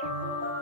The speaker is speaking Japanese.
す。